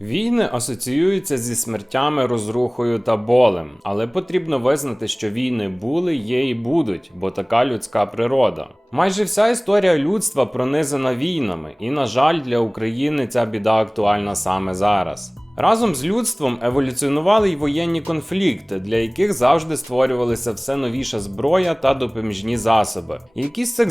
Війни асоціюються зі смертями, розрухою та болем, але потрібно визнати, що війни були, є і будуть, бо така людська природа. Майже вся історія людства пронизана війнами, і, на жаль, для України ця біда актуальна саме зараз. Разом з людством еволюціонували й воєнні конфлікти, для яких завжди створювалися все новіша зброя та допоміжні засоби. Які з цих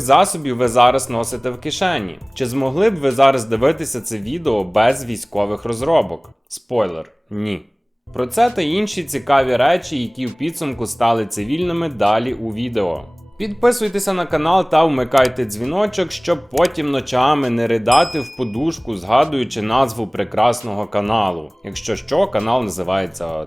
засобів ви зараз носите в кишені? Чи змогли б ви зараз дивитися це відео без військових розробок? Спойлер, ні. Про це та інші цікаві речі, які в підсумку стали цивільними далі у відео. Підписуйтеся на канал та вмикайте дзвіночок, щоб потім ночами не ридати в подушку, згадуючи назву прекрасного каналу. Якщо що, канал називається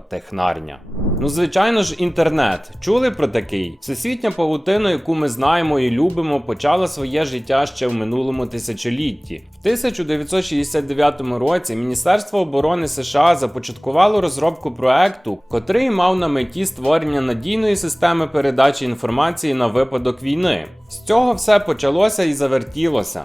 Технарня. Ну, звичайно ж, інтернет. Чули про такий? Всесвітня павутина, яку ми знаємо і любимо, почала своє життя ще в минулому тисячолітті. В 1969 році Міністерство оборони США започаткувало розробку проекту, котрий мав на меті створення надійної системи передачі інформації на випадок війни. З цього все почалося і завертілося.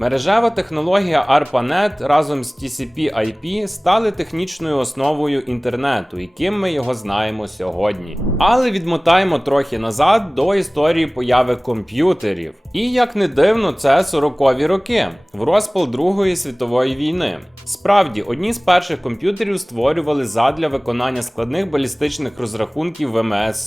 Мережева технологія ARPANET разом з TCP/IP стали технічною основою інтернету, яким ми його знаємо сьогодні. Але відмотаємо трохи назад до історії появи комп'ютерів. І як не дивно, це 40-ві роки, в розпал Другої світової війни. Справді, одні з перших комп'ютерів створювали задля виконання складних балістичних розрахунків ВМС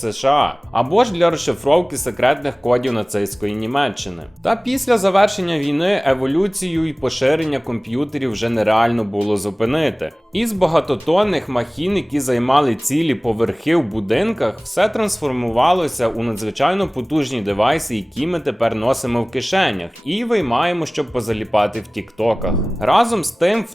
США або ж для розшифровки секретних кодів нацистської Німеччини. Та після завершення війни еволюцію і поширення комп'ютерів вже нереально було зупинити. Із багатотонних махін, які займали цілі поверхи в будинках, все трансформувалося у надзвичайно потужні девайси, які ми тепер носимо в кишенях, і виймаємо, щоб позаліпати в тіктоках. Разом з тим, в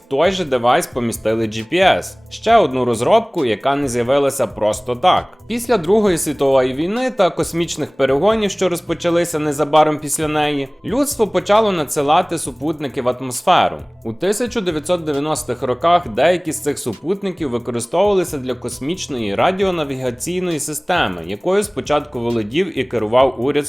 той же девайс помістили GPS, ще одну розробку, яка не з'явилася просто так. Після Другої світової війни та космічних перегонів, що розпочалися незабаром після неї, людство почало надсилати супутники в атмосферу. У 1990-х роках деякі з цих супутників використовувалися для космічної радіонавігаційної системи, якою спочатку володів і керував уряд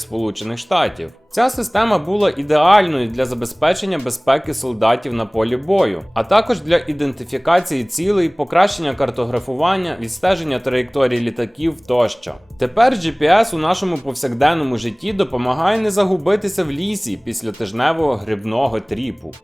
Сполучених Штатів. Ця система була ідеальною для забезпечення безпеки солдатів на полі бою, а також для ідентифікації цілей, покращення картографування, відстеження траєкторій літаків тощо. Тепер GPS у нашому повсякденному житті допомагає не загубитися в лісі після тижневого грибного тріпу.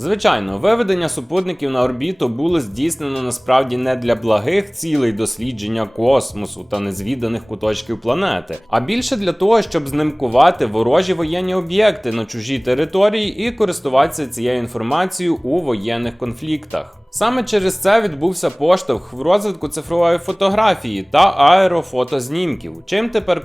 Звичайно, виведення супутників на орбіту було здійснено насправді не для благих цілей дослідження космосу та незвіданих куточків планети, а більше для того, щоб знимкувати ворожі воєнні об'єкти на чужій території і користуватися цією інформацією у воєнних конфліктах. Саме через це відбувся поштовх в розвитку цифрової фотографії та аерофотознімків, чим тепер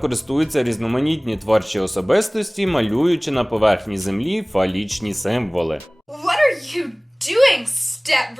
користуються різноманітні творчі особистості, малюючи на поверхні землі фалічні символи. What are you doing, step?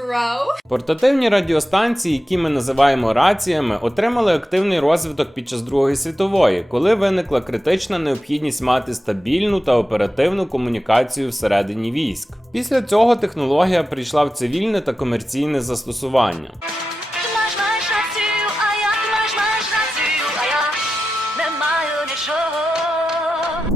Портативні радіостанції, які ми називаємо раціями, отримали активний розвиток під час Другої світової, коли виникла критична необхідність мати стабільну та оперативну комунікацію всередині військ. Після цього технологія прийшла в цивільне та комерційне застосування.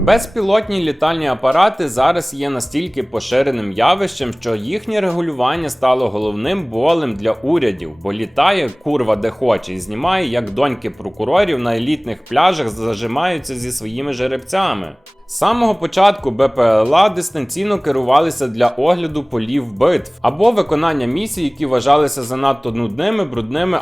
Безпілотні літальні апарати зараз є настільки поширеним явищем, що їхнє регулювання стало головним болем для урядів, бо літає курва де хоче і знімає, як доньки прокурорів на елітних пляжах зажимаються зі своїми жеребцями. З самого початку БПЛА дистанційно керувалися для огляду полів битв або виконання місій, які вважалися занадто нудними, брудними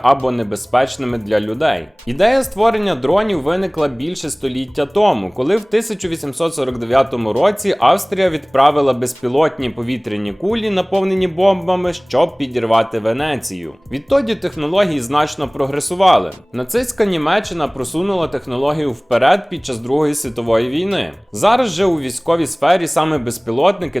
або небезпечними для людей. Ідея створення дронів виникла більше століття тому, коли в 1849 році Австрія відправила безпілотні повітряні кулі, наповнені бомбами, щоб підірвати Венецію. Відтоді технології значно прогресували. Нацистська Німеччина просунула технологію вперед під час Другої світової війни. Зараз же у військовій сфері саме безпілотники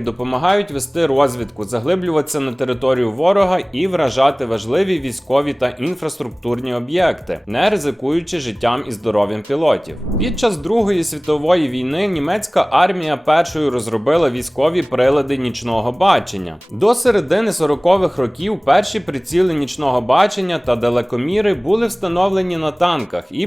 допомагають вести розвідку, заглиблюватися на територію ворога і вражати важливі військові та інфраструктурні об'єкти, не ризикуючи життям і здоров'ям пілотів. Під час Другої світової війни німецька армія першою розробила військові прилади нічного бачення. До середини 40-х років перші приціли нічного бачення та далекоміри були встановлені на танках і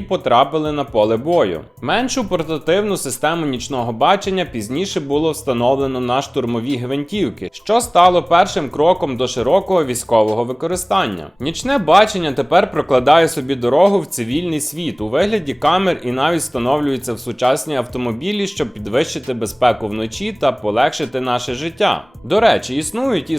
потрапили на поле бою. Меншу портативну систему нічного нічного бачення пізніше було встановлено на штурмові гвинтівки, що стало першим кроком до широкого військового використання. Нічне бачення тепер прокладає собі дорогу в цивільний світ у вигляді камер і навіть встановлюється в сучасні автомобілі, щоб підвищити безпеку вночі та полегшити наше життя. До речі, існують і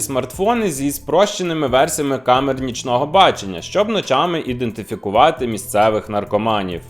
смартфони зі спрощеними версіями камер нічного бачення, щоб ночами ідентифікувати місцевих наркоманів.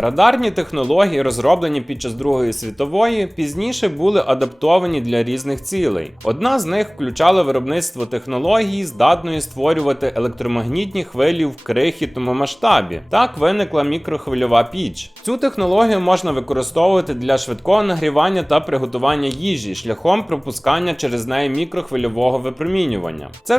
Радарні технології, розроблені під час Другої світової, пізніше були адаптовані для різних цілей. Одна з них включала виробництво технології, здатної створювати електромагнітні хвилі в крихітному масштабі. Так виникла мікрохвильова піч. Цю технологію можна використовувати для швидкого нагрівання та приготування їжі шляхом пропускання через неї мікрохвильового випромінювання. Це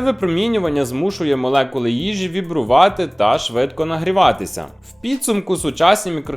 випромінювання змушує молекули їжі вібрувати та швидко нагріватися. В підсумку сучасні мікрохвильові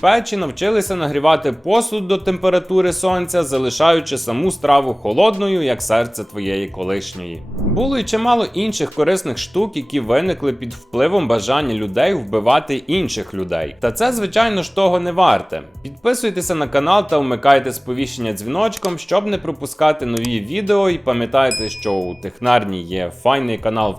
печі навчилися нагрівати посуд до температури сонця, залишаючи саму страву холодною, як серце твоєї колишньої. Було й чимало інших корисних штук, які виникли під впливом бажання людей вбивати інших людей. Та це, звичайно ж, того не варте. Підписуйтеся на канал та вмикайте сповіщення дзвіночком, щоб не пропускати нові відео. І пам'ятайте, що у Технарні є файний канал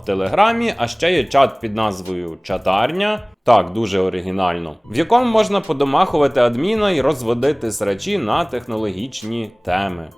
в Телеграмі, а ще є чат під назвою Чатарня. Так, дуже оригінально, в якому можна подомахувати адміна і розводити срачі на технологічні теми.